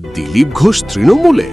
দিলীপ ঘোষ তৃণমূলে?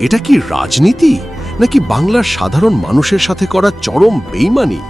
এটা কি রাজনীতি? নাকি বাংলার সাধারণ মানুষের সাথে করা চরম বেইমানি?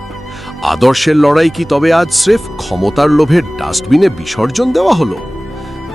আদর্শের লড়াই কি তবে আজ স্রেফ ক্ষমতার লোভের ডাস্টবিনে বিসর্জন দেওয়া হলো?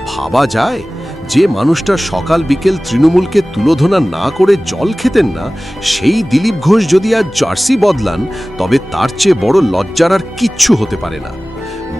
ভাবা যায়, যে মানুষটা সকাল বিকেল তৃণমূলকে তুলোধনা না করে জল খেতেন না, সেই দিলীপ ঘোষ যদি আজ জার্সি বদলান, তবে তার চেয়ে বড় লজ্জার আর কিচ্ছু হতে পারে না।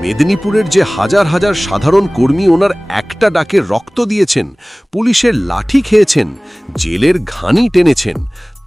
মেদিনীপুরের যে হাজার হাজার সাধারণ কর্মী ওনার একটা ডাকে রক্ত দিয়েছেন, পুলিশের লাঠি খেয়েছেন, জেলের ঘানি টেনেছেন,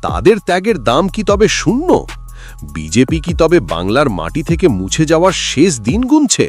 তাদের ত্যাগের দাম কি তবে শূন্য? বিজেপি কি তবে বাংলার মাটি থেকে মুছে যাওয়ার শেষ দিন গুনছে?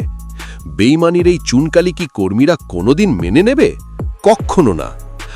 বেইমানির এই চুনকালি কি কর্মীরা কোনোদিন মেনে নেবে? কক্ষনো না।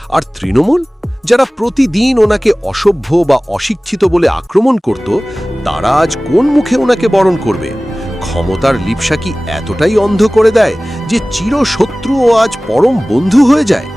আর তৃণমূল? যারা প্রতিদিন ওনাকে অসভ্য বা অশিক্ষিত বলে আক্রমণ করত, তারা আজ কোন মুখে ওনাকে বরণ করবে? ক্ষমতার লিপসা কি এতটাই অন্ধ করে দেয় যে চিরশত্রুও আজ পরম বন্ধু হয়ে যায়?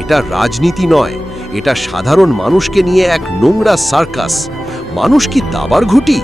এটা রাজনীতি নয়, এটা সাধারণ মানুষকে নিয়ে এক নোংরা সার্কাস। মানুষ কি দাবার ঘুটি?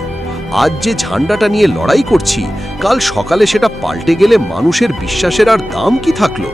আজ যে ঝান্ডাটা নিয়ে লড়াই করছি, কাল সকালে সেটা পাল্টে গেলে মানুষের বিশ্বাসের আর দাম কি থাকল?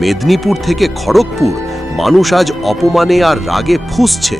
মেদিনীপুর থেকে খড়গপুর, মানুষ আজ অপমানে আর রাগে ফুসছে।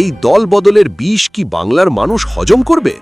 এই দল বদলের বিষ কি বাংলার মানুষ হজম করবে?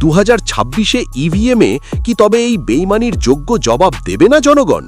দু হাজার ছাব্বিশে ইভিএমে কি তবে এই বেইমানির যোগ্য জবাব দেবে না জনগণ?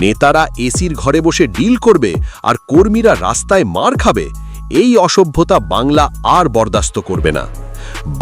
নেতারা এসির ঘরে বসে ডিল করবে আর কর্মীরা রাস্তায় মার খাবে, এই অসভ্যতা বাংলা আর বরদাস্ত করবে না।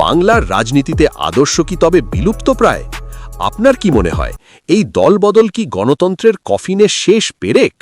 বাংলার রাজনীতিতে আদর্শ কি তবে বিলুপ্ত প্রায়? আপনার কি মনে হয়, এই দলবদল কি গণতন্ত্রের কফিনে শেষ পেরেক?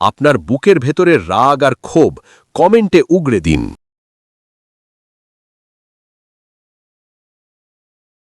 আপনার বুকের ভেতরের রাগ আর ক্ষোভ কমেন্টে উগড়ে দিন।